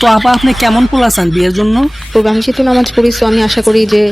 তো আপা আপনি কেমন পোলা চান বিয়ের জন্য? তো আমি নামাজ পড়ি so আমি আশা করি যে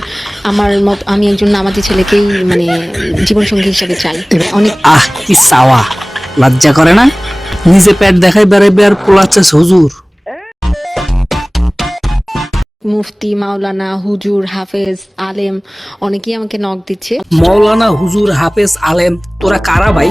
আমার মত আমি একজন নামাজি ছেলেকেই মানে জীবনসঙ্গী হিসাবে চাই। অনেক আহ কি সাওয়া লজ্জা করে না? নিজে পেট দেখাই বেড়াইবে আর পোলা হুজুর। মুফতি মাওলানা হুজুর হাফেজ আলেম অনেকেই আমাকে নক দিচ্ছে। মাওলানা হুজুর হাফেজ আলেম তোরা কারা ভাই?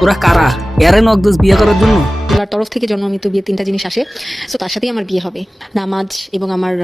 তোরা কারা? এরে নকদাস বিয়ে করার জন্য? আল্লাহর তরফ থেকে জন্মমৃত্যু বিয়ে তিনটা জিনিস আসে। সো তার সাথেই আমার বিয়ে হবে। নামাজ এবং আমার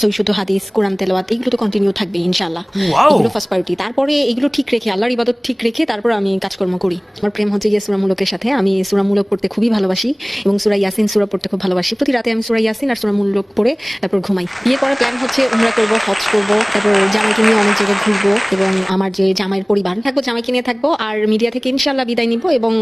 সৈশুদ্ধ হাদিস কোরআন তেলাওয়াত এগুলো তো কন্টিনিউ থাকবে ইনশাআল্লাহ। এগুলো ফার্স্ট প্রায়োরিটি তারপরে এগুলো ঠিক রেখে আল্লাহর ইবাদত ঠিক রেখে তারপর আমি কাজকর্ম করি। আমার প্রেম হচ্ছে গিয়ে সুরামূলকের সাথে। আমি সুরামূলক পড়তে খুবই ভালোবাসি এবং সুরা ইয়াসিন সুরা পড়তে খুব ভালোবাসি। প্রতি রাতে আমি সুরা ইয়াসিন আর সুরামূলক পড়ে তারপর ঘুমাই। বিয়ে করার প্ল্যান হচ্ছে উমরা করব হজ করব তারপর জামাইকে নিয়ে অনেক জায়গায় ঘুরবো এবং আমার যে জামাইয়ের পরিবার থাকব জামাইকে নিয়ে থাকব আর মিডিয়া থেকে ইনশাল্লাহ বিদায় নিবো এবং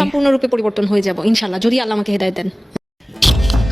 সম্পূর্ণরূপে পরিবর্তন হয়ে যাব ইনশাল্লাহ যদি আল্লাহ আমাকে হেদায়ত দেন।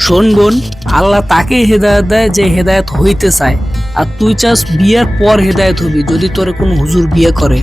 শোন বোন, আল্লাহ তাকে হেদায়ত দেয় যে হেদায়ত হইতে চায়। আর তুই চাস বিয়ের পর হেদায়ত হবি, যদি তোর কোনো হুজুর বিয়ে করে।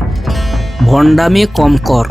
ভণ্ডামি কম কর।